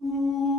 Música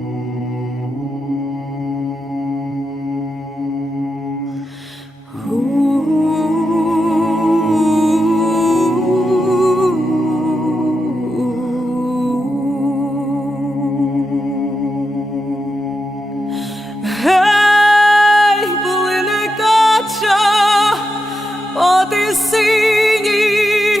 синій,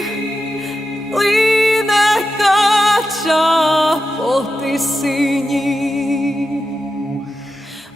лине кача, по і синій.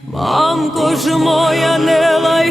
Мамко ж моя, не лай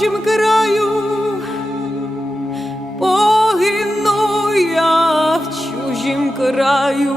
в чужім краю, погину я в чужім краю.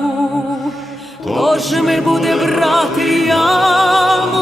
Хто ж ми буде брати яму?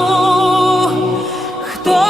Хто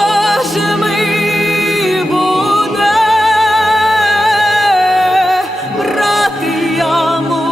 ж ми буде брати яму?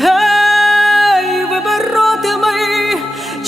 Гей, виберуть ми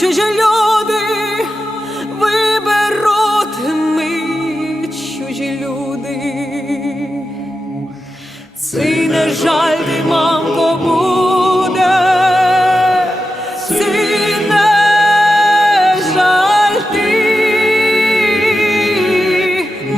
чужі люди, чужі люди. Не жаль ти, мамко, буде, цей не жаль ти,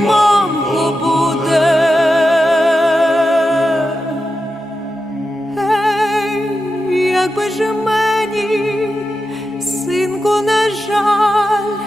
мамко, буде. Ей, якби ж мені, синку, не жаль,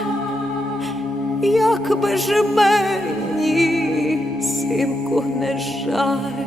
якби ж мені, синку, не жаль,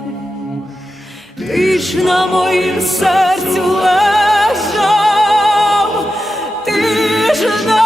ти ж на моїм серцю лежав, ти ж на